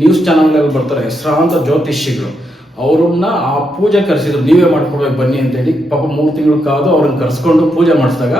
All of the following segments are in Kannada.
ನ್ಯೂಸ್ ಚಾನಲ್ಗಳಲ್ಲಿ ಬರ್ತಾರೆ ಹೆಸರಾಂತ ಜ್ಯೋತಿಷಿಗಳು. ಅವ್ರನ್ನ ಆ ಪೂಜೆ ಕರೆಸಿದ್ರು, ನೀವೇ ಮಾಡ್ಕೊಡ್ಬೇಕು, ಬನ್ನಿ ಅಂತೇಳಿ ಪಾಪ ಮೂರು ತಿಂಗಳು ಕಾದು ಅವ್ರನ್ನ ಕರ್ಸ್ಕೊಂಡು ಪೂಜೆ ಮಾಡಿಸಿದಾಗ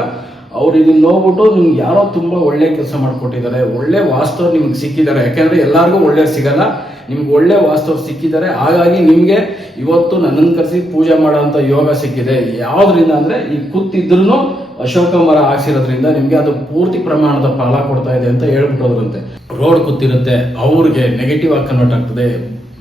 ಅವ್ರು ಇದನ್ನ ನೋಡ್ಬಿಟ್ಟು ನಿಮ್ಗೆ ಯಾರೋ ತುಂಬಾ ಒಳ್ಳೆ ಕೆಲಸ ಮಾಡ್ಕೊಟ್ಟಿದ್ದಾರೆ, ಒಳ್ಳೆ ವಾಸ್ತವ ನಿಮ್ಗೆ ಸಿಕ್ಕಿದ್ದಾರೆ. ಯಾಕಂದ್ರೆ ಎಲ್ಲರಿಗೂ ಒಳ್ಳೆ ಸಿಗಲ್ಲ. ನಿಮ್ಗೆ ಒಳ್ಳೆ ವಾಸ್ತವ ಸಿಕ್ಕಿದ್ದಾರೆ. ಹಾಗಾಗಿ ನಿಮಗೆ ಇವತ್ತು ನನ್ನನ್ನು ಕರೆಸಿ ಪೂಜೆ ಮಾಡೋ ಅಂತ ಯೋಗ ಸಿಕ್ಕಿದೆ. ಯಾವ್ದ್ರಿಂದ ಅಂದ್ರೆ ಈ ಕೂತಿದ್ರು ಅಶೋಕ ಮರ ಹಾಕ್ಸಿರೋದ್ರಿಂದ ನಿಮ್ಗೆ ಅದು ಪೂರ್ತಿ ಪ್ರಮಾಣದ ಫಲ ಕೊಡ್ತಾ ಇದೆ ಅಂತ ಹೇಳ್ಬಿಟ್ಟೋದ್ರಂತೆ ರೋಡ್ ಕೂತಿರುತ್ತೆ ಅವ್ರಿಗೆ ನೆಗೆಟಿವ್ ಆಗಿ ಕನ್ವರ್ಟ್ ಆಗ್ತದೆ.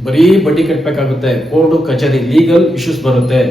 ಬರೀ ಬಡ್ಡಿ ಕಟ್ಟಬೇಕಾಗುತ್ತೆ ಕೋರ್ಟು ಕಚೇರಿ ಲೀಗಲ್ ಇಶ್ಯೂಸ್ ಬರುತ್ತೆ.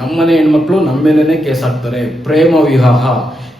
ನಮ್ಮನೆ ಹೆಣ್ಮಕ್ಳು ನಮ್ಮ ಮೇಲೇನೆ ಕೇಸ್ ಹಾಕ್ತಾರೆ, ಪ್ರೇಮ ವಿವಾಹ,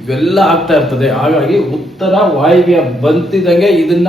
ಇವೆಲ್ಲ ಆಗ್ತಾ ಇರ್ತದೆ. ಹಾಗಾಗಿ ಉತ್ತರ ವಾಯುವ್ಯ ಬಂತಿದಂಗೆ ಇದನ್ನ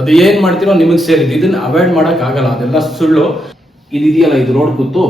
ಅದು ಏನ್ ಮಾಡ್ತೀರೋ ನಿಮಗೆ ಸೇರಿದ್ದು. ಇದನ್ನ ಅವಾಯ್ಡ್ ಮಾಡಕ್ ಆಗಲ್ಲ, ಅದೆಲ್ಲ ಸುಳ್ಳು. ಇದಿದೆಯಲ್ಲ, ಇದು ರೋಡ್ ಕೂತು.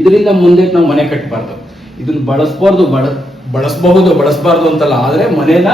ಇದರಿಂದ ಮುಂದೆ ನಾವು ಮನೆ ಕಟ್ಟಬಾರ್ದು ಇದನ್ನ ಬಳಸ್ಬಾರ್ದು, ಬಳ, ಬಳಸಬಹುದು, ಬಳಸಬಾರ್ದು ಅಂತಲ್ಲ. ಆದ್ರೆ ಮನೇನ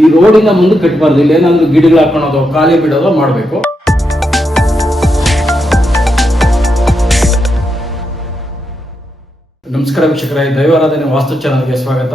ಈ ರೋಡಿನ ಮುಂದೆ ಕಟ್ಟಬಾರ್ದು ಇಲ್ಲೇನಾದ್ರೂ ಗಿಡಗಳು ಹಾಕೊಳೋದು ಖಾಲಿ ಬಿಡೋದು ಮಾಡಬೇಕು. ನಮಸ್ಕಾರ ವೀಕ್ಷಕರೇ. ದೈವಾರಾಧನೆ ವಾಸ್ತು ಚಾನಲ್ಗೆ ಸ್ವಾಗತ.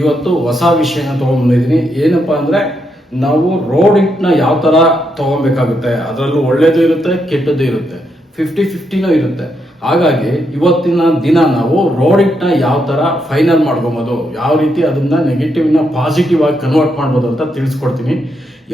ಇವತ್ತು ಹೊಸ ವಿಷಯನ ತಗೊಂಡ್ಬಂದಿದ್ದೀನಿ ಏನಪ್ಪಾ ಅಂದ್ರೆ ನಾವು ರೋಡ್ ಇಟ್ನ ಯಾವ ತರ ತಗೊಬೇಕಾಗುತ್ತೆ, ಅದರಲ್ಲೂ ಒಳ್ಳೇದು ಇರುತ್ತೆ, ಕೆಟ್ಟದ್ದು ಇರುತ್ತೆ. ಫಿಫ್ಟಿ ಫಿಫ್ಟಿನೂ ಇರುತ್ತೆ. ಹಾಗಾಗಿ ಇವತ್ತಿನ ದಿನ ನಾವು ರೋಡ್ ಇಟ್ನ ಯಾವ ತರ ಫೈನಲ್ ಮಾಡ್ಕೊಬೋದು, ಯಾವ ರೀತಿ ಅದನ್ನ ನೆಗೆಟಿವ್ನ ಪಾಸಿಟಿವ್ ಆಗಿ ಕನ್ವರ್ಟ್ ಮಾಡ್ಬೋದು ಅಂತ ತಿಳಿಸ್ಕೊಡ್ತೀನಿ.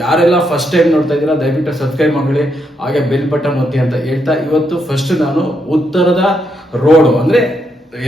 ಯಾರೆಲ್ಲ ಫಸ್ಟ್ ಟೈಮ್ ನೋಡ್ತಾ ಇದ್ದೀರಾ, ದಯವಿಟ್ಟು ಸಬ್ಸ್ಕ್ರೈಬ್ ಮಾಡಿ ಹಾಗೆ ಬೆಲ್ ಬಟನ್ ಒತ್ತಿ ಅಂತ ಹೇಳ್ತಾ ಇವತ್ತು ಫಸ್ಟ್ ನಾನು ಉತ್ತರದ ರೋಡು ಅಂದ್ರೆ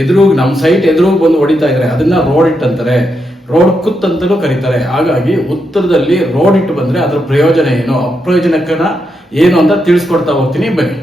ಎದುರು ನಮ್ಮ ಸೈಟ್ ಎದುರು ಬಂದು ಹೊಡಿತಾ ಇದ್ದಾರೆ ಅದನ್ನ ರೋಡ್ ಇಟ್ ಅಂತಾರೆ. ರೋಡ್ ಕುತ್ ಅಂತಲೂ ಕರೀತಾರೆ. ಹಾಗಾಗಿ ಉತ್ತರದಲ್ಲಿ ರೋಡ್ ಇಟ್ಟು ಬಂದ್ರೆ ಅದ್ರ ಪ್ರಯೋಜನ ಏನು? ಅಪ್ರಯೋಜನಕ್ಕನ ಏನು ಅಂತ ತಿಳಿಸ್ಕೊಡ್ತಾ ಹೋಗ್ತೀನಿ. ಬನ್ನಿ.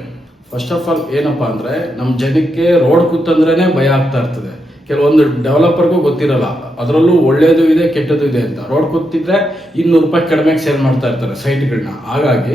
ಫಸ್ಟ್ ಆಫ್ ಆಲ್ ಏನಪ್ಪಾ ಅಂದ್ರೆ ನಮ್ಮ ಜನಕ್ಕೆ ರೋಡ್ ಕೂತಂದ್ರೇ ಭಯ ಆಗ್ತಾ ಇರ್ತದೆ. ಕೆಲವೊಂದು ಡೆವಲಪರ್ಗೂ ಗೊತ್ತಿರಲ್ಲ, ಅದರಲ್ಲೂ ಒಳ್ಳೆಯದು ಇದೆ, ಕೆಟ್ಟದ್ದು ಇದೆ ಅಂತ. ರೋಡ್ ಕೂತಿದ್ರೆ ಇನ್ನೂರು ರೂಪಾಯಿ ಕಡಿಮೆಗೆ ಸೇಲ್ ಮಾಡ್ತಾ ಇರ್ತಾರೆ ಸೈಟ್ಗಳನ್ನ ಹಾಗಾಗಿ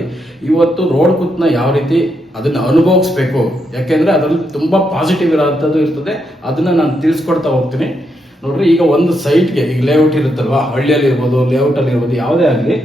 ಇವತ್ತು ರೋಡ್ ಕೂತ್ನ ಯಾವ ರೀತಿ ಅದನ್ನ ಅನುಭವಿಸ್ಬೇಕು, ಯಾಕೆಂದ್ರೆ ಅದರಲ್ಲಿ ತುಂಬಾ ಪಾಸಿಟಿವ್ ಇರೋಂಥದ್ದು ಇರ್ತದೆ. ಅದನ್ನ ನಾನು ತಿಳಿಸ್ಕೊಡ್ತಾ ಹೋಗ್ತೀನಿ. ನೋಡ್ರಿ, ಈಗ ಒಂದು ಸೈಟ್ಗೆ ಈಗ ಲೇಔಟ್ ಇರುತ್ತಲ್ವಾ? ಹಳ್ಳಿಯಲ್ಲಿ ಇರ್ಬೋದು ಲೇಔಟ್ ಅಲ್ಲಿ ಇರ್ಬೋದು, ಯಾವುದೇ ಆಗಲಿ,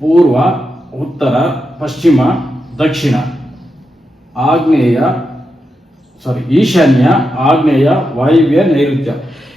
ಪೂರ್ವ, ಉತ್ತರ, ಪಶ್ಚಿಮ, ದಕ್ಷಿಣ. ಆಗ್ನೇಯ ಸಾರಿ ಈಶಾನ್ಯ ಆಗ್ನೇಯ ವಾಯುವ್ಯ ನೈಋತ್ಯ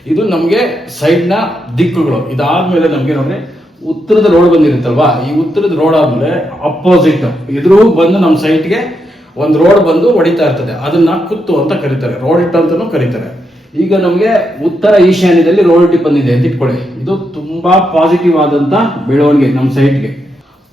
ಇದು ನಮಗೆ ಸೈಡ್ನ ದಿಕ್ಕುಗಳು. ಇದಾದ್ಮೇಲೆ ನಮಗೆ ನೋಡಿ ಉತ್ತರದ ರೋಡ್ ಬಂದಿರುತ್ತಲ್ವಾ? ಈ ಉತ್ತರದ ರೋಡ್ ಆದ್ಮೇಲೆ ಅಪೋಸಿಟ್ ಎದುರು ಬಂದು ನಮ್ಮ ಸೈಟ್ಗೆ ಒಂದು ರೋಡ್ ಬಂದು ಹೊಡಿತಾ ಇರ್ತದೆ. ಅದನ್ನ ಕುತ್ತು ಅಂತ ಕರೀತಾರೆ. ರೋಡ್ ಇಟ್ ಅಂತಲೂ ಕರೀತಾರೆ. ಈಗ ನಮಗೆ ಉತ್ತರ ಈಶಾನ್ಯದಲ್ಲಿ ರೋಡ್ ಇಟ್ಟು ಬಂದಿದೆ ಅಂತ ಇಟ್ಕೊಳ್ಳಿ. ಇದು ತುಂಬಾ ಪಾಸಿಟಿವ್ ಆದಂತ ಬೆಳವಣಿಗೆ ನಮ್ಮ ಸೈಟ್ಗೆ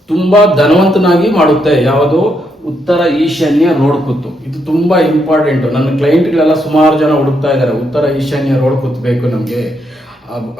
ತುಂಬಾ ಧನವಂತನಾಗಿ ಮಾಡುತ್ತೆ. ಯಾವುದು ಉತ್ತರ ಈಶಾನ್ಯ ರೋಡ್ ಕುತ್ತು ಇದು ತುಂಬಾ ಇಂಪಾರ್ಟೆಂಟ್ ನನ್ನ ಕ್ಲೈಂಟ್ಗಳೆಲ್ಲ ಸುಮಾರು ಜನ ಹುಡುಕ್ತಾ ಇದ್ದಾರೆ. ಉತ್ತರ ಈಶಾನ್ಯ ರೋಡ್ ಕುತ್ತು ಬೇಕು ನಮಗೆ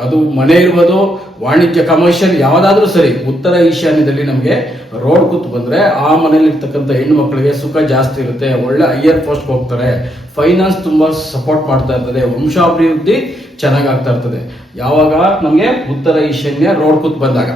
ಅದು ಮನೆ ಇರ್ಬೋದು, ವಾಣಿಜ್ಯ ಕಮರ್ಷಿಯಲ್ ಯಾವ್ದಾದ್ರೂ ಸರಿ ಉತ್ತರ ಈಶಾನ್ಯದಲ್ಲಿ ನಮಗೆ ರೋಡ್ ಕೂತ್ ಬಂದ್ರೆ ಆ ಮನೆಯಲ್ಲಿ ಇರ್ತಕ್ಕಂಥ ಹೆಣ್ಣು ಮಕ್ಕಳಿಗೆ ಸುಖ ಜಾಸ್ತಿ ಇರುತ್ತೆ. ಒಳ್ಳೆ ಹೈಯರ್ ಪೋಸ್ಟ್ ಹೋಗ್ತಾರೆ. ಫೈನಾನ್ಸ್ ತುಂಬಾ ಸಪೋರ್ಟ್ ಮಾಡ್ತಾ ಇರ್ತದೆ. ವಂಶಾಭಿವೃದ್ಧಿ ಚೆನ್ನಾಗಾಗ್ತಾ ಇರ್ತದೆ. ಯಾವಾಗ? ನಮಗೆ ಉತ್ತರ ಈಶಾನ್ಯ ರೋಡ್ ಕೂತ್ ಬಂದಾಗ.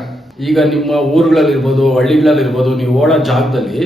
ಈಗ ನಿಮ್ಮ ಊರುಗಳಲ್ಲಿರ್ಬೋದು, ಹಳ್ಳಿಗಳಲ್ಲಿರ್ಬೋದು, ನೀವು ಓಡೋ ಜಾಗದಲ್ಲಿ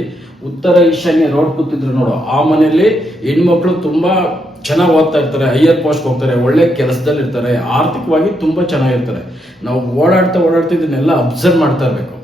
ಉತ್ತರ ಈಶಾನ್ಯ ರೋಡ್ ಕೂತಿದ್ರು ನೋಡು. ಆ ಮನೆಯಲ್ಲಿ ಹೆಣ್ಮಕ್ಳು ತುಂಬಾ ಚೆನ್ನಾಗಿ ಓದ್ತಾ ಇರ್ತಾರೆ ಹೈಯರ್ ಪೋಸ್ಟ್ ಹೋಗ್ತಾರೆ, ಒಳ್ಳೆ ಕೆಲಸದಲ್ಲಿ ಇರ್ತಾರೆ, ಆರ್ಥಿಕವಾಗಿ ತುಂಬಾ ಚೆನ್ನಾಗಿರ್ತಾರೆ ನಾವು ಓಡಾಡ್ತಾ ಓಡಾಡ್ತಾ ಇದನ್ನೆಲ್ಲ ಅಬ್ಸರ್ವ್ ಮಾಡ್ತಾ ಇರಬೇಕು.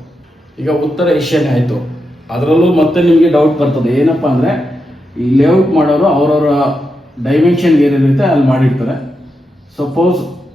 ಈಗ ಉತ್ತರ ಈಶಾನ್ಯ ಆಯ್ತು. ಅದರಲ್ಲೂ ಮತ್ತೆ ನಿಮಗೆ ಡೌಟ್ ಬರ್ತದೆ. ಏನಪ್ಪಾ ಅಂದ್ರೆ, ಈ ಲೇಔಟ್ ಮಾಡೋರು ಅವರವರ ಡೈಮೆನ್ಷನ್ ಏನಿರುತ್ತೆ ಅಲ್ಲಿ ಮಾಡಿರ್ತಾರೆ. ಸಪೋಸ್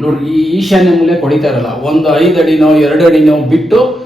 ನೋಡ್ರಿ, ಈ ಈಶಾನ್ಯ ಮೂಲೆ ಕೊಡಿತಾ ಇರಲ್ಲ. ಒಂದು ಐದು ಅಡಿನೋ ಎರಡು ಅಡಿನೋ ಬಿಟ್ಟು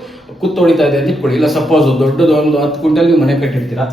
ಕುತ್ತು ಹೊಡಿತಾ ಇದೆ ಅಂತ ಇಟ್ಕೊಳ್ಳಿ. ಇಲ್ಲ ಸಪೋಸ್ ದೊಡ್ಡದು ಒಂದು ಹತ್ತು ಕ್ವಿಂಟಲ್ ನೀವು ಮನೆ ಕಟ್ಟಿರ್ತೀರಾ.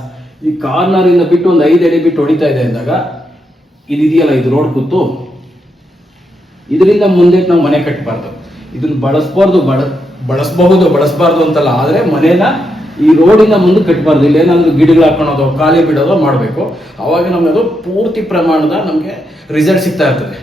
ಈ ಕಾರ್ನರ್ ಇಂದ ಬಿಟ್ಟು ಒಂದು ಐದು ಅಡಿ ಬಿಟ್ಟು ಹೊಡಿತಾ ಇದೆ ಅಂದಾಗ, ಇದಿದೆಯಲ್ಲ, ಇದು ರೋಡ್ ಕೂತು, ಇದರಿಂದ ಮುಂದೆ ನಾವು ಮನೆ ಕಟ್ಟಬಾರ್ದು. ಇದನ್ನ ಬಳಸ್ಬಾರ್ದು, ಬಳ, ಬಳಸಬಹುದು, ಬಳಸಬಾರ್ದು ಅಂತಲ್ಲ, ಆದ್ರೆ ಮನೇನ ಈ ರೋಡಿನ ಮುಂದೆ ಕಟ್ಟಬಾರ್ದು. ಇಲ್ಲೇನಾದ್ರೂ ಗಿಡಗಳು ಹಾಕೊಳೋದು ಖಾಲಿ ಬಿಡೋದು ಮಾಡಬೇಕು. ಅವಾಗ ನಮಗೆ ಪೂರ್ತಿ ಪ್ರಮಾಣದ ನಮಗೆ ರಿಸಲ್ಟ್ ಸಿಗ್ತಾ ಇರ್ತದೆ.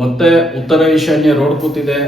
ಮತ್ತೆ ಉತ್ತರ ಈಶಾನ್ಯ ರೋಡ್ ಕೂತಿದೆ.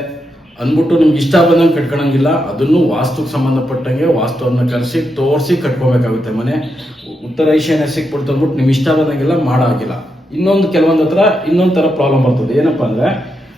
ಅಂದ್ಬಿಟ್ಟು ನಿಮ್ಗೆ ಇಷ್ಟ ಬಂದಂಗೆ ಕಟ್ಕೊಳಂಗಿಲ್ಲ. ಅದನ್ನು ವಾಸ್ತುಗೆ ಸಂಬಂಧಪಟ್ಟಂಗೆ ವಾಸ್ತುವನ್ನ ಕರೆಸಿ, ತೋರಿಸಿ ಕಟ್ಕೋಬೇಕಾಗುತ್ತೆ ಮನೆ. ಉತ್ತರ ಐಶಾನ್ಯ ಸಿಕ್ಬಿಡ್ತು ಅಂದ್ಬಿಟ್ಟು ನಿಮ್ಗೆ ಇಷ್ಟ ಬಂದಂಗೆಲ್ಲ ಮಾಡಾಗಿಲ್ಲ. ಇನ್ನೊಂದು ಕೆಲವೊಂದು ಹತ್ರ ಇನ್ನೊಂದು ತರ ಪ್ರಾಬ್ಲಮ್ ಬರ್ತದೆ. ಏನಪ್ಪ ಅಂದರೆ,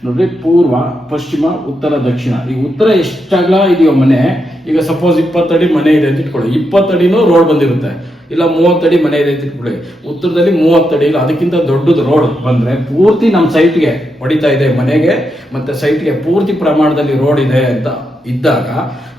ನೋಡ್ರಿ, ಪೂರ್ವ, ಪಶ್ಚಿಮ, ಉತ್ತರ, ದಕ್ಷಿಣ. ಈ ಉತ್ತರ ಎಷ್ಟಾಗ್ಲ ಇದೆಯೋ ಮನೆ. ಈಗ ಸಪೋಸ್ ಇಪ್ಪತ್ತಡಿ ಮನೆ ಇದೆ ಅಂತ ಇಟ್ಕೊಳ್ಳಿ. ಇಪ್ಪತ್ತಡಿನೂ ರೋಡ್ ಬಂದಿರುತ್ತೆ. ಇಲ್ಲ ಮೂವತ್ತಡಿ ಮನೆ ಇದೆ ಅಂತ ಇಟ್ಕೊಳ್ಳಿ ಉತ್ತರದಲ್ಲಿ ಮೂವತ್ತಡಿ ಇಲ್ಲ ಅದಕ್ಕಿಂತ ದೊಡ್ಡದು ರೋಡ್ ಬಂದ್ರೆ ಪೂರ್ತಿ ನಮ್ಮ ಸೈಟ್ಗೆ ಹೊಡಿತಾ ಇದೆ ಮನೆಗೆ ಮತ್ತೆ ಸೈಟ್ಗೆ ಪೂರ್ತಿ ಪ್ರಮಾಣದಲ್ಲಿ ರೋಡ್ ಇದೆ ಅಂತ ಇದ್ದಾಗ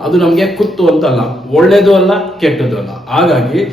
ಅದು ನಮಗೆ ಕುತ್ತು ಅಂತಲ್ಲ. ಒಳ್ಳೇದು ಅಲ್ಲ ಕೆಟ್ಟದ್ದು ಅಲ್ಲ. ಹಾಗಾಗಿ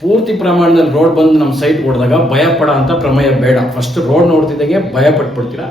ಪೂರ್ತಿ ಪ್ರಮಾಣದಲ್ಲಿ ರೋಡ್ ಬಂದು ನಮ್ಮ ಸೈಟ್ ಹೊಡೆದಾಗ ಭಯ ಪಡ ಅಂತ ಪ್ರಮೇಯ ಬೇಡ. ಫಸ್ಟ್ ರೋಡ್ ನೋಡ್ತಿದ್ದಂಗೆ ಭಯ ಪಟ್ಬಿಡ್ತೀರಾ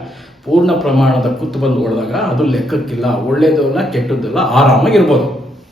ಪೂರ್ಣ ಪ್ರಮಾಣದ ಕುತ್ತು ಬಂದು ಹೊಡೆದಾಗ ಅದು ಲೆಕ್ಕಕ್ಕಿಲ್ಲ. ಒಳ್ಳೇದಲ್ಲ ಕೆಟ್ಟದ್ದಲ್ಲ ಆರಾಮಾಗಿರ್ಬೋದು.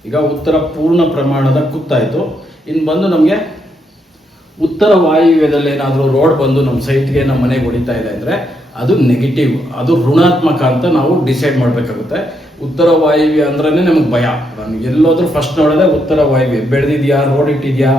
ಈಗ ಉತ್ತರ ಪೂರ್ಣ ಪ್ರಮಾಣದ ಕುತ್ತಾಯಿತು. ಇನ್ನು ಬಂದು ನಮಗೆ ಉತ್ತರ ವಾಯುವ್ಯದಲ್ಲಿ ಏನಾದರೂ ರೋಡ್ ಬಂದು ನಮ್ಮ ಸೈಟ್ಗೆ ನಮ್ಮ ಮನೆಗೆ ಹೊಡಿತಾ ಇದೆ ಅಂದರೆ ಅದು ನೆಗೆಟಿವ್ ಅದು ಋಣಾತ್ಮಕ ಅಂತ ನಾವು ಡಿಸೈಡ್ ಮಾಡಬೇಕಾಗುತ್ತೆ. ಉತ್ತರ ವಾಯುವ್ಯ ಅಂದ್ರೆ ನಮಗೆ ಭಯ. ನಾನು ಎಲ್ಲೋದ್ರೂ ಫಸ್ಟ್ ನೋಡೋದೆ ಉತ್ತರ ವಾಯುವ್ಯ. ಬೆಳೆದಿದೆಯಾ ರೋಡ್ ಇಟ್ಟಿದ್ಯಾ,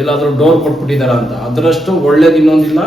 ಎಲ್ಲಾದರೂ ಡೋರ್ ಕೊಟ್ಬಿಟ್ಟಿದಾರ ಅಂತ. ಅದರಷ್ಟು ಒಳ್ಳೇದು ಇನ್ನೊಂದಿಲ್ಲ,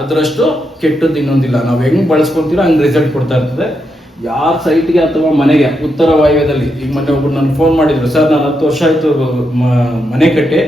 ಅದರಷ್ಟು ಕೆಟ್ಟದ್ದು ಇನ್ನೊಂದಿಲ್ಲ. ನಾವು ಹೆಂಗೆ ಬಳಸ್ಕೊತೀರೋ ಹಂಗೆ ರಿಸಲ್ಟ್ ಕೊಡ್ತಾ ಇರ್ತದೆ. ಯಾರ ಸೈಟ್ಗೆ ಅಥವಾ ಮನೆಗೆ, ಉತ್ತರ ವಾಯುವ್ಯದಲ್ಲಿ, ಈಗ ಮೊನ್ನೆ ಒಬ್ಬರು ನಾನು ಫೋನ್ ಮಾಡಿದ್ರು, ಸರ್, ನಾನು ಹತ್ತು ವರ್ಷ ಆಯ್ತು ಮನೆ ಕಟ್ಟಿ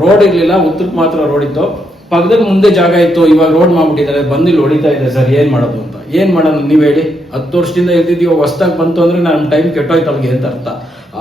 ರೋಡ್ ಇರಲಿಲ್ಲ, ಉತ್ತರಕ್ಕೆ ಮಾತ್ರ ರೋಡ್ ಇತ್ತು ಪಕ್ಕದಲ್ಲಿ ಮುಂದೆ ಜಾಗ ಇತ್ತು, ಇವಾಗ ರೋಡ್ ಮಾಡ್ಬಿಟ್ಟಿದ್ದಾರೆ ಬಂದು ಇಲ್ಲಿ ಹೊಡಿತಾ ಇದೆ, ಸರ್, ಏನು ಮಾಡೋದು ಅಂತ. ಏನು ಮಾಡೋದು, ನೀವು ಹೇಳಿ, ಹತ್ತು ವರ್ಷದಿಂದ ಇದ್ದಿದ್ದೀವೋ ಹೊಸ್ದಾಗಿ ಬಂತು ಅಂದ್ರೆ ನಾನು ಟೈಮ್ ಕೆಟ್ಟೋಯ್ತು ಅವ್ರಿಗೆ, ಅಂತ ಅರ್ಥ.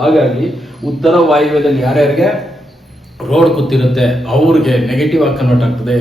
ಹಾಗಾಗಿ, ಉತ್ತರ ವಾಯುವ್ಯದಲ್ಲಿ ಯಾರ್ಯಾರಿಗೆ ರೋಡ್ ಕೂತಿರುತ್ತೆ ಅವ್ರಿಗೆ ನೆಗೆಟಿವ್ ಆಗಿ ಕನ್ವರ್ಟ್ ಆಗ್ತದೆ.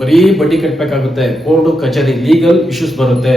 ಬರೀ ಬಡ್ಡಿ ಕಟ್ಟಬೇಕಾಗುತ್ತೆ ಕೋರ್ಟು ಕಚೇರಿ ಲೀಗಲ್ ಇಶ್ಯೂಸ್ ಬರುತ್ತೆ.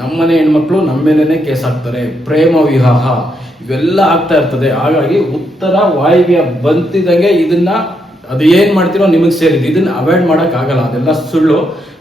ನಮ್ಮನೆ ಹೆಣ್ಮಕ್ಳು ನಮ್ಮ ಮೇಲೇ ಕೇಸ್ ಹಾಕ್ತಾರೆ ಪ್ರೇಮ ವಿವಾಹ ಇವೆಲ್ಲ ಆಗ್ತಾ ಇರ್ತದೆ. ಹಾಗಾಗಿ ಉತ್ತರ ವಾಯುವ್ಯ ಬಂತಿದಂಗೆ ಇದನ್ನ ಅದು ಏನ್ ಮಾಡ್ತೀರೋ ನಿಮಗೆ ಸೇರಿದ್ದು. ಇದನ್ನ ಅವಾಯ್ಡ್ ಮಾಡಕ್ ಆಗಲ್ಲ ಅದೆಲ್ಲ ಸುಳ್ಳು.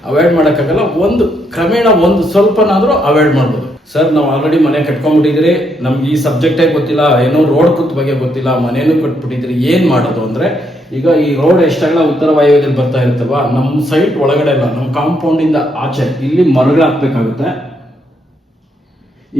ಅವಾಯ್ಡ್ ಮಾಡೋಕ್ಕಾಗಲ್ಲ. ಒಂದು ಕ್ರಮೇಣ ಒಂದು ಸ್ವಲ್ಪನಾದರೂ ಅವಾಯ್ಡ್ ಮಾಡ್ಬೋದು. ಸರ್, ನಾವು ಆಲ್ರೆಡಿ ಮನೆ ಕಟ್ಕೊಂಡ್ಬಿಟ್ಟಿದ್ರಿ ನಮ್ಗೆ ಈ ಸಬ್ಜೆಕ್ಟೇ ಗೊತ್ತಿಲ್ಲ. ಏನೋ ರೋಡ್ ಕುತ್ ಬಗ್ಗೆ ಗೊತ್ತಿಲ್ಲ. ಮನೇನು ಕಟ್ಬಿಟ್ಟಿದ್ರಿ ಏನ್ ಮಾಡೋದು ಅಂದ್ರೆ, ಈಗ ಈ ರೋಡ್ ಎಷ್ಟಾಗಲ್ಲ ಉತ್ತರ ವಾಯುವ್ಯದಲ್ಲಿ ಬರ್ತಾ ಇರ್ತವ ನಮ್ಮ ಸೈಟ್ ಒಳಗಡೆ ಇಲ್ಲ ನಮ್ಮ ಕಾಂಪೌಂಡ್ ಇಂದ ಆಚೆ, ಇಲ್ಲಿ ಮರಗಳು ಹಾಕ್ಬೇಕಾಗುತ್ತೆ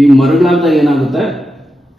ಈ ಮರಗಳಂತ ಏನಾಗುತ್ತೆ?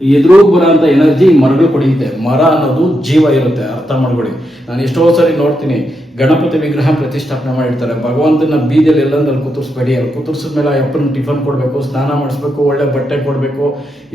ಎದುರು ಬರೋಂಥ ಎನರ್ಜಿ ಮರಗಳು ಪಡೆಯುತ್ತೆ. ಮರ ಅನ್ನೋದು ಜೀವ ಇರುತ್ತೆ, ಅರ್ಥ ಮಾಡ್ಕೊಳ್ಳಿ. ನಾನು ಎಷ್ಟೋ ಸರಿ ನೋಡ್ತೀನಿ ಗಣಪತಿ ವಿಗ್ರಹ ಪ್ರತಿಷ್ಠಾಪನೆ ಮಾಡಿರ್ತಾರೆ. ಭಗವಂತನ ಬೀದಿಯಲ್ಲಿ ಎಲ್ಲಂದಲ್ಲಿ ಕುತ್ತರಿಸ್ಬೇಡಿ ಅಲ್ಲಿ ಕುದುರ್ಸಿದ ಮೇಲೆ ಅಪ್ಪನ ಟಿಫನ್ ಕೊಡಬೇಕು, ಸ್ನಾನ ಮಾಡಿಸ್ಬೇಕು, ಒಳ್ಳೆ ಬಟ್ಟೆ ಕೊಡಬೇಕು,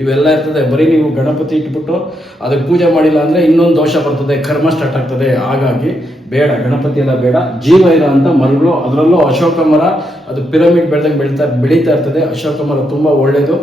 ಇವೆಲ್ಲ ಇರ್ತದೆ. ಬರೀ ನೀವು ಗಣಪತಿ ಇಟ್ಬಿಟ್ಟು ಅದಕ್ಕೆ ಪೂಜೆ ಮಾಡಿಲ್ಲ ಅಂದರೆ ಇನ್ನೊಂದು ದೋಷ ಬರ್ತದೆ. ಕರ್ಮ ಸ್ಟಾರ್ಟ್ ಆಗ್ತದೆ. ಹಾಗಾಗಿ ಬೇಡ, ಗಣಪತಿ ಎಲ್ಲ ಬೇಡ. ಜೀವ ಇರೋ ಅಂತ ಮರಗಳು ಅದರಲ್ಲೂ ಅಶೋಕ ಮರ, ಅದು ಪಿರಮಿಡ್ ಬೆಳೆದಂಗೆ ಬೆಳೀತಾ ಬೆಳೀತಾ ಇರ್ತದೆ. ಅಶೋಕ ಮರ ತುಂಬ ಒಳ್ಳೆಯದು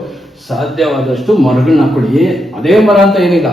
ಸಾಧ್ಯವಾದಷ್ಟು ಮರಗಳನ್ನ ಕೊಡಿ. ಅದೇ ಮರ ಅಂತ ಏನಿಲ್ಲ.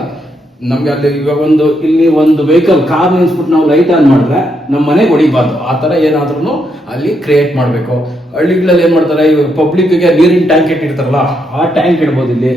ನಮ್ಗೆ ಅಲ್ಲಿ ಇವಾಗ ಒಂದು ಇಲ್ಲಿ ಒಂದು ವೆಹಿಕಲ್ ಕಾರ್ ನಿಲ್ಸ್ಬಿಟ್ಟು ನಾವು ಲೈಟ್ ಆನ್ ಮಾಡಿದ್ರೆ ನಮ್ಮ ಮನೆಗೆ ಹೊಡಿಬಾರ್ದು. ಆ ತರ ಏನಾದ್ರೂ ಅಲ್ಲಿ ಕ್ರಿಯೇಟ್ ಮಾಡಬೇಕು. ಹಳ್ಳಿಗಳಲ್ಲಿ ಏನು ಮಾಡ್ತಾರೆ ಇವಾಗ ಪಬ್ಲಿಕ್ಗೆ ನೀರಿನ ಟ್ಯಾಂಕ್ ಇಟ್ಟಿರ್ತಾರಲ್ಲ, ಆ ಟ್ಯಾಂಕ್ ಇಡ್ಬೋದು ಇಲ್ಲಿ.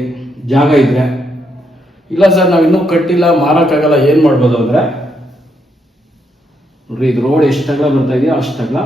ಜಾಗ ಇದ್ರೆ. ಇಲ್ಲ ಸರ್ ನಾವು ಇನ್ನೂ ಕಟ್ಟಿಲ್ಲ, ಮಾರಕ್ಕಾಗಲ್ಲ, ಏನು ಮಾಡ್ಬೋದು ಅಂದ್ರೆ, ನೋಡ್ರಿ, ಇದು ರೋಡ್ ಎಷ್ಟಗಲ ಬರ್ತಾ ಇದೆಯೋ ಅಷ್ಟಗಲ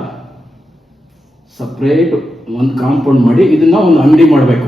ಸಪ್ರೇಟ್ ಒಂದು ಕಾಂಪೌಂಡ್ ಮಾಡಿ ಇದನ್ನ ಒಂದು ಅಂಗಡಿ ಮಾಡಬೇಕು.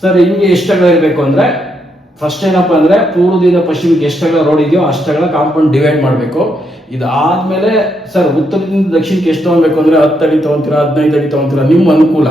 ಸರ್ ಹಿಂಗೆ ಎಷ್ಟಗಲ ಇರಬೇಕು ಅಂದ್ರೆ ಫಸ್ಟ್ ಏನಪ್ಪ ಅಂದ್ರೆ ಪೂರ್ವದಿಂದ ಪಶ್ಚಿಮಕ್ಕೆ ಎಷ್ಟಗಳ ರೋಡ್ ಇದೆಯೋ ಅಷ್ಟಗಳ ಕಾಂಪೌಂಡ್ ಡಿವೈಡ್ ಮಾಡಬೇಕು. ಇದಾದ್ಮೇಲೆ ಸರ್ ಉತ್ತರದಿಂದ ದಕ್ಷಿಣಕ್ಕೆ ಎಷ್ಟು ತಗೊಬೇಕು ಅಂದ್ರೆ ಹತ್ತು ಅಡಿ ತಗೊಂತೀರಾ ಹದಿನೈದು ಅಡಿ ತಗೊಂತೀರ ನಿಮ್ಮ ಅನುಕೂಲ.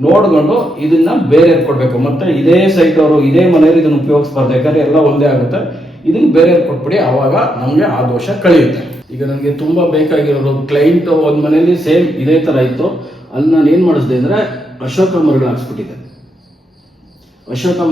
ನೋಡ್ಕೊಂಡು ಇದನ್ನ ಬೇರೆ ಕೊಡಬೇಕು. ಮತ್ತೆ ಇದೇ ಸೈಟ್ ಅವರು, ಇದೇ ಮನೆಯಲ್ಲಿ ಇದನ್ನ ಉಪಯೋಗಿಸ್ಬಾರ್ದು. ಯಾಕಂದ್ರೆ ಎಲ್ಲ ಒಂದೇ ಆಗುತ್ತೆ. ಇದನ್ನ ಬೇರೆ ಕೊಟ್ಬಿಡಿ ಅವಾಗ ನಮಗೆ ಆ ದೋಷ ಕಳೆಯುತ್ತೆ. ಈಗ ನನಗೆ ತುಂಬಾ ಬೇಕಾಗಿರೋದು ಕ್ಲೈಂಟ್ ಒಂದ್ ಮನೆಯಲ್ಲಿ ಸೇಮ್ ಇದೇ ತರ ಇತ್ತು. ಅಲ್ಲಿ ನಾನು ಏನು ಮಾಡಿಸಿದೆ ಅಂದ್ರೆ ಅಶೋಕ ಮರಗಳು ಹಾಕ್ಸ್ಬಿಟ್ಟಿದ್ದೆ.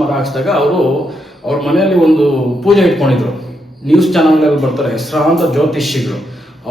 ಮರ ಹಾಕ್ಸಿದಾಗ ಅವರು ಅವ್ರ ಮನೆಯಲ್ಲಿ ಒಂದು ಪೂಜೆ ಇಟ್ಕೊಂಡಿದ್ರು. ನ್ಯೂಸ್ ಚಾನಲ್ಗಳಲ್ಲಿ ಬರ್ತಾರೆ, ಹೆಸರಾಂತ ಜ್ಯೋತಿಷಿಗಳು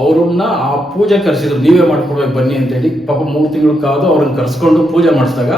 ಅವ್ರನ್ನ ಆ ಪೂಜೆ ಕರೆಸಿದ್ರು, ನೀವೇ ಮಾಡ್ಕೊಡ್ಬೇಕು, ಬನ್ನಿ ಅಂತೇಳಿ ಪಾಪ ಮೂರು ತಿಂಗಳು ಕಾದು ಅವ್ರನ್ನ ಕರೆಸ್ಕೊಂಡು ಪೂಜೆ ಮಾಡಿಸಿದಾಗ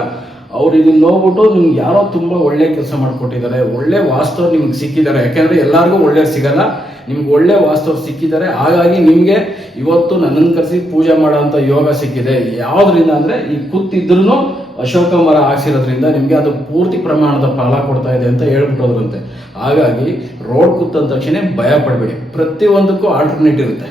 ಅವ್ರು ಇದನ್ನ ನೋಡ್ಬಿಟ್ಟು ನಿಮ್ಗೆ ಯಾರೋ ತುಂಬ ಒಳ್ಳೆ ಕೆಲಸ ಮಾಡಿಕೊಟ್ಟಿದ್ದಾರೆ, ಒಳ್ಳೆ ವಾಸ್ತವ ನಿಮ್ಗೆ ಸಿಕ್ಕಿದ್ದಾರೆ. ಯಾಕಂದ್ರೆ ಎಲ್ಲರಿಗೂ ಒಳ್ಳೆ ಸಿಗಲ್ಲ. ನಿಮ್ಗೆ ಒಳ್ಳೆ ವಾಸ್ತವ ಸಿಕ್ಕಿದ್ದಾರೆ. ಹಾಗಾಗಿ ನಿಮಗೆ ಇವತ್ತು ನನ್ನನ್ನು ಕರೆಸಿ ಪೂಜೆ ಮಾಡೋಂಥ ಯೋಗ ಸಿಕ್ಕಿದೆ. ಯಾವ್ದ್ರಿಂದ ಅಂದ್ರೆ ಈ ಕೂತಿದ್ರು ಅಶೋಕ ಮರ ಹಾಕ್ಸಿರೋದ್ರಿಂದ ನಿಮಗೆ ಅದು ಪೂರ್ತಿ ಪ್ರಮಾಣದ ಫಲ ಕೊಡ್ತಾ ಇದೆ ಅಂತ ಹೇಳ್ಬಿಟ್ಟೋದ್ರಂತೆ. ಹಾಗಾಗಿ ರೋಡ್ ಕೂತ ತಕ್ಷಣ ಭಯ ಪಡಬೇಡಿ. ಪ್ರತಿಯೊಂದಕ್ಕೂ ಆಲ್ಟರ್ನೇಟ್ ಇರುತ್ತೆ.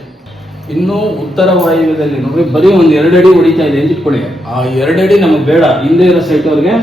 ಇನ್ನು ಉತ್ತರ ವಾಯುವ್ಯದಲ್ಲಿ ನೋಡ್ರಿ ಬರೀ ಒಂದು ಎರಡಡಿ ಹೊಡಿತಾ ಇದೆ ಅಂತ ಇಟ್ಕೊಳ್ಳಿ. ಆ ಎರಡಡಿ ನಮಗೆ ಬೇಡ. ಹಿಂದೆ ಇರೋ ಸೈಟ್ ಅವ್ರಿಗೆ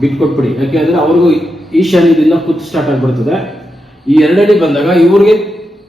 ಬಿಟ್ಕೊಟ್ಬಿಡಿ ಯಾಕೆಂದ್ರೆ ಅವ್ರಿಗೂ ಈಶಾನ್ಯದಿಂದ ಕುತ್ತು ಸ್ಟಾರ್ಟ್ ಆಗ್ಬಿಡ್ತದೆ. ಈ ಎರಡಡಿ ಬಂದಾಗ ಇವ್ರಿಗೆ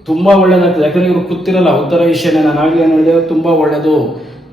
ತುಂಬಾ ಒಳ್ಳೇದಾಗ್ತದೆ. ಯಾಕಂದ್ರೆ ಇವ್ರು ಕೂತಿರಲ್ಲ. ಉತ್ತರ ಈಶಾನ್ಯ ನಾನು ಆಗಲಿ ಏನು ಹೇಳಿದೆ, ತುಂಬಾ ಒಳ್ಳೇದು.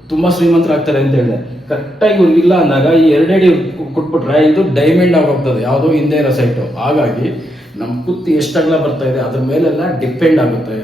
ತುಂಬಾ ಶ್ರೀಮಂತರಾಗ್ತಾರೆ ಅಂತ ಹೇಳಿದೆ. ಕರೆಕ್ಟಾಗಿ ಇವ್ರಿಗೆ ಇಲ್ಲ ಅಂದಾಗ ಈ ಎರಡಡಿ ಕೊಟ್ಬಿಟ್ರೆ ಇದು ಡೈಮಂಡ್ ಆಗೋಗ್ತದೆ, ಯಾವುದೋ ಹಿಂದೆ ಇರೋ ಸೈಟು ಹಾಗಾಗಿ ನಮ್ಮ ಕುತ್ತಿ ಎಷ್ಟಾಗಲ ಬರ್ತಾ ಇದೆ, ಅದ್ರ ಮೇಲೆಲ್ಲ ಡಿಪೆಂಡ್ ಆಗುತ್ತೆ.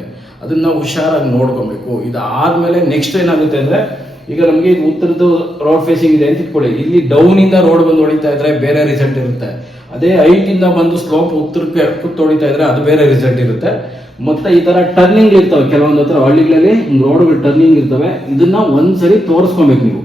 ಅದನ್ನ ನಾವು ಹುಷಾರಾಗಿ ನೋಡ್ಕೊಬೇಕು. ಇದಾದ್ಮೇಲೆ ನೆಕ್ಸ್ಟ್ ಏನಾಗುತ್ತೆ ಅಂದ್ರೆ, ಈಗ ನಮಗೆ ಉತ್ತರದ್ದು ರೋಡ್ ಫೇಸಿಂಗ್ ಇದೆ ಅಂತ ಇಟ್ಕೊಳ್ಳಿ. ಇಲ್ಲಿ ಡೌನ್ ಇಂದ ರೋಡ್ ಬಂದು ಹೊಡಿತಾ ಇದ್ರೆ ಬೇರೆ ರಿಸಲ್ಟ್ ಇರುತ್ತೆ. ಅದೇ ಹೈಟ್ ಇಂದ ಬಂದು ಸ್ಲೋಪ್ ಉತ್ತರಕ್ಕೆ ಕುತ್ತು ಹೊಡಿತಾ ಇದ್ರೆ ಅದು ಬೇರೆ ರಿಸಲ್ಟ್ ಇರುತ್ತೆ. ಮತ್ತೆ ಈ ತರ ಟರ್ನಿಂಗ್ ಇರ್ತವೆ. ಕೆಲವೊಂದು ಹತ್ರ ಹಳ್ಳಿಗಳಲ್ಲಿ ರೋಡ್ಗಳು ಟರ್ನಿಂಗ್ ಇರ್ತವೆ. ಇದನ್ನ ಒಂದ್ಸರಿ ತೋರಿಸ್ಕೊಬೇಕು ನೀವು.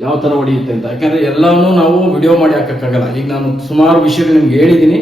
ಯಾವ ತರ ಹೊಡೆಯುತ್ತೆ ಅಂತ. ಯಾಕಂದ್ರೆ ಎಲ್ಲಾನು ನಾವು ವಿಡಿಯೋ ಮಾಡಿ ಹಾಕಕ್ಕಾಗಲ್ಲ. ಈಗ ನಾನು ಸುಮಾರು ವಿಷಯಗಳು ನಿಮ್ಗೆ ಹೇಳಿದ್ದೀನಿ.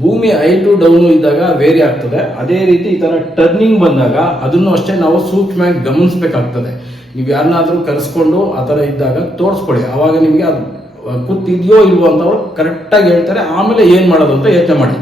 ಭೂಮಿ ಹೈಟು ಡೌನು ಇದ್ದಾಗ ವೇರಿ ಆಗ್ತದೆ. ಅದೇ ರೀತಿ ಈ ತರ ಟರ್ನಿಂಗ್ ಬಂದಾಗ ಅದನ್ನು ಅಷ್ಟೇ ನಾವು ಸೂಕ್ಷ್ಮವಾಗಿ ಗಮನಿಸ್ಬೇಕಾಗ್ತದೆ. ನೀವು ಯಾರನ್ನಾದ್ರೂ ಕರೆಸ್ಕೊಂಡು ಆ ತರ ಇದ್ದಾಗ ತೋರಿಸ್ಕೊಳ್ಳಿ. ಅವಾಗ ನಿಮಗೆ ಅದು ಕೂತಿದ್ಯೋ ಇಲ್ವೋ ಅಂತ ಅವ್ರು ಕರೆಕ್ಟಾಗಿ ಹೇಳ್ತಾರೆ, ಆಮೇಲೆ ಏನು ಮಾಡೋದು ಅಂತ ಯೋಚನೆ ಮಾಡಿ.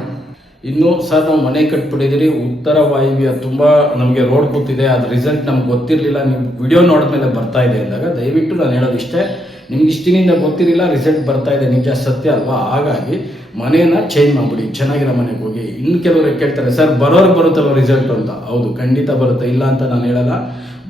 ಇನ್ನು ಸರ್, ನಾವು ಮನೆ ಕಟ್ಬಿಟ್ಟಿದ್ದೀರಿ, ಉತ್ತರ ವಾಯುವ್ಯ ತುಂಬ ನಮಗೆ ರೋಡ್ ಕೂತಿದೆ, ಅದು ರಿಸಲ್ಟ್ ನಮ್ಗೆ ಗೊತ್ತಿರಲಿಲ್ಲ, ನೀವು ವಿಡಿಯೋ ನೋಡಿದ್ಮೇಲೆ ಬರ್ತಾ ಇದೆ ಅಂದಾಗ ದಯವಿಟ್ಟು ನಾನು ಹೇಳೋದು ಇಷ್ಟೇ, ನಿಮ್ಗೆ ಇಷ್ಟಿನಿಂದ ಗೊತ್ತಿರಲಿಲ್ಲ ರಿಸಲ್ಟ್ ಬರ್ತಾ ಇದೆ, ನಿಜ ಸತ್ಯ ಅಲ್ವಾ? ಹಾಗಾಗಿ ಮನೆಯನ್ನ ಚೇಂಜ್ ಮಾಡ್ಬಿಡಿ, ಚೆನ್ನಾಗಿರೋ ಮನೆಗೆ ಹೋಗಿ. ಇನ್ನು ಕೆಲವರು ಕೇಳ್ತಾರೆ, ಸರ್, ಬರೋರು ಬರುತ್ತಲ್ಲ ರಿಸಲ್ಟ್ ಅಂತ. ಹೌದು, ಖಂಡಿತ ಬರುತ್ತೆ, ಇಲ್ಲ ಅಂತ ನಾನು ಹೇಳಲ್ಲ.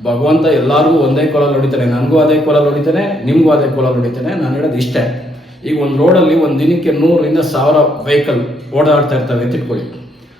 ಭಗವಂತ ಎಲ್ಲರಿಗೂ ಒಂದೇ ಕೊಲಲ್ಲಿ ಹೊಡಿತಾನೆ ನನಗೂ ಅದೇ ಕೊಲಲ್ಲಿ ಹೊಡಿತಾನೆ ನಿಮಗೂ ಅದೇ ಕೊಲಲ್ಲಿ ಹೊಡಿತಾನೆ ನಾನು ಹೇಳೋದು ಇಷ್ಟೇ. ಈಗ ಒಂದು ರೋಡಲ್ಲಿ ಒಂದು ದಿನಕ್ಕೆ ನೂರರಿಂದ ಸಾವಿರ ವೆಹಿಕಲ್ ಓಡಾಡ್ತಾ ಇರ್ತವೆ ತಿಳ್ಕೊಳ್ಳಿ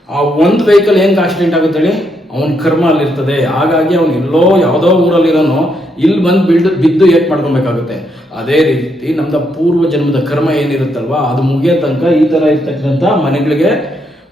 ಆ ಒಂದು ವೆಹಿಕಲ್ ಹೆಂಗೆ ಆಕ್ಸಿಡೆಂಟ್ ಆಗುತ್ತೆ ಹೇಳಿ? ಅವನ ಕರ್ಮ ಅಲ್ಲಿರ್ತದೆ. ಹಾಗಾಗಿ ಅವನು ಎಲ್ಲೋ ಯಾವುದೋ ಊರಲ್ಲಿರೋನು ಇಲ್ಲಿ ಬಂದು ಬಿಲ್ಡ್, ಬಿದ್ದು ಏಟ್ ಮಾಡ್ಕೊಬೇಕಾಗುತ್ತೆ. ಅದೇ ರೀತಿ ನಮ್ಮದ ಪೂರ್ವ ಜನ್ಮದ ಕರ್ಮ ಏನಿರುತ್ತಲ್ವಾ, ಅದು ಮುಗಿಯೋ ತನಕ ಈ ಥರ ಇರ್ತಕ್ಕಂಥ ಮನೆಗಳಿಗೆ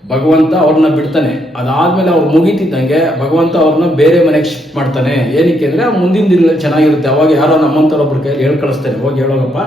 ಭಗವಂತ ಅವ್ರನ್ನ ಬಿಡ್ತಾನೆ. ಅದಾದ್ಮೇಲೆ ಅವ್ರು ಮುಗಿತಿದ್ದಂಗೆ ಭಗವಂತ ಅವ್ರನ್ನ ಬೇರೆ ಮನೆಗೆ ಶಿಫ್ಟ್ ಮಾಡ್ತಾನೆ. ಏನಕ್ಕೆ ಅಂದ್ರೆ ಮುಂದಿನ ದಿನಗಳಲ್ಲಿ ಚೆನ್ನಾಗಿರುತ್ತೆ. ಅವಾಗ ಯಾರೋ ನಮ್ಮಂಥವ್ರೊಬ್ರ ಕೈಯಲ್ಲಿ ಹೇಳಿ ಕಳಿಸ್ತಾರೆ. ಹೋಗಿ ಹೇಳೋಗಪ್ಪ,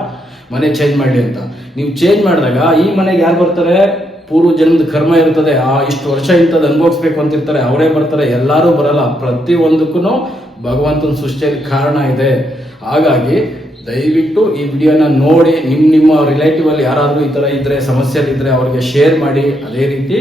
ಮನೆ ಚೇಂಜ್ ಮಾಡಿ ಅಂತ. ನೀವು ಚೇಂಜ್ ಮಾಡಿದಾಗ ಈ ಮನೆಗೆ ಯಾರು ಬರ್ತಾರೆ? ಪೂರ್ವ ಜನ್ಮದ ಕರ್ಮ ಇರ್ತದೆ. ಆ ಇಷ್ಟು ವರ್ಷ ಇಂಥದ್ದು ಅನುಭವಿಸ್ಬೇಕು ಅಂತ ಇರ್ತಾರೆ ಅವರೇ ಬರ್ತಾರೆ. ಎಲ್ಲರೂ ಬರಲ್ಲ. ಪ್ರತಿ ಒಂದಕ್ಕೂ ಭಗವಂತನ ಸೃಷ್ಟಿಯಲ್ಲಿ ಕಾರಣ ಇದೆ. ಹಾಗಾಗಿ ದಯವಿಟ್ಟು ಈ ವಿಡಿಯೋನ ನೋಡಿ ನಿಮ್ಮ ನಿಮ್ಮ ರಿಲೇಟಿವ್ ಅಲ್ಲಿ ಯಾರಾದರೂ ಈ ಥರ ಇದ್ರೆ ಸಮಸ್ಯೆ ಇದ್ರೆ ಅವ್ರಿಗೆ ಶೇರ್ ಮಾಡಿ. ಅದೇ ರೀತಿ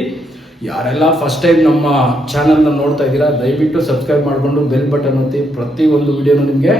ಯಾರೆಲ್ಲ ಫಸ್ಟ್ ಟೈಮ್ ನಮ್ಮ ಚಾನಲ್ನ ನೋಡ್ತಾ ಇದ್ದೀರಾ, ದಯವಿಟ್ಟು ಸಬ್ಸ್ಕ್ರೈಬ್ ಮಾಡಿಕೊಂಡು ಬೆಲ್ ಬಟನ್ ಒತ್ತಿ. ಒಂದು ವಿಡಿಯೋನು ನಿಮಗೆ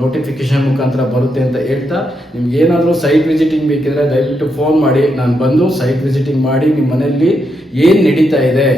ನೋಟಿಫಿಕೇಶನ್ ಮುಖಾಂತರ ಬರುತ್ತೆ ಅಂತ ಹೇಳ್ತಾ. ನಿಮ್ಗೆ ಏನಾದರೂ ಸೈಟ್ ವಿಸಿಟಿಂಗ್ ಬೇಕಿದ್ರೆ ದಯವಿಟ್ಟು ಫೋನ್ ಮಾಡಿ. ನಾನು ಬಂದು ಸೈಟ್ ವಿಸಿಟಿಂಗ್ ಮಾಡಿ. ನಿಮ್ಮ ಮನೆಯಲ್ಲಿ ಏನು ನಡೀತಾ ಇದೆ?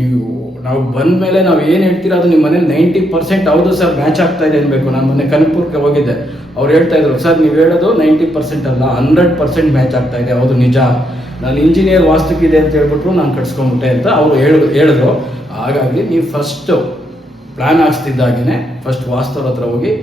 ನೀವು ನಾವು ಬಂದ ಮೇಲೆ ನಾವು ಏನು ಹೇಳ್ತೀರ ಅದು ನಿಮ್ಮ ಮನೇಲಿ ನೈಂಟಿ ಪರ್ಸೆಂಟ್ ಹೌದು ಸರ್ ಮ್ಯಾಚ್ ಆಗ್ತಾ ಇದೆ ಅನ್ಬೇಕು. ನಾನು ಮೊನ್ನೆ ಕನಕಪುರಕ್ಕೆ ಹೋಗಿದ್ದೆ. ಅವ್ರು ಹೇಳ್ತಾ ಇದ್ರು ಸರ್ ನೀವು ಹೇಳೋದು ನೈಂಟಿ ಪರ್ಸೆಂಟ್ ಅಲ್ಲ ಹಂಡ್ರೆಡ್ ಪರ್ಸೆಂಟ್ ಮ್ಯಾಚ್ ಆಗ್ತಾ ಇದೆ. ಹೌದು, ನಿಜ. ನಾನು ಇಂಜಿನಿಯರ್ ವಾಸ್ತುಕಿದೆ ಅಂತ ಹೇಳ್ಬಿಟ್ರು, ನಾನು ಕಟ್ಸ್ಕೊಂಡ್ಬಿಟ್ಟೆ ಅಂತ ಅವರು ಹೇಳ, ಹೇಳಿದ್ರು. ಹಾಗಾಗಿ ನೀವು ಫಸ್ಟು ಪ್ಲ್ಯಾನ್ ಹಾಕ್ಸ್ತಿದ್ದಾಗೇ ಫಸ್ಟ್ ವಾಸ್ತವ್ರ ಹತ್ರ ಹೋಗಿ,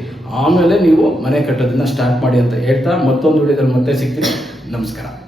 ಆಮೇಲೆ ನೀವು ಮನೆ ಕಟ್ಟೋದನ್ನ ಸ್ಟಾರ್ಟ್ ಮಾಡಿ ಅಂತ ಹೇಳ್ತಾ ಮತ್ತೊಂದು ವಿಡಿಯೋದಲ್ಲಿ ಮತ್ತೆ ಸಿಗ್ತೀನಿ. ನಮಸ್ಕಾರ.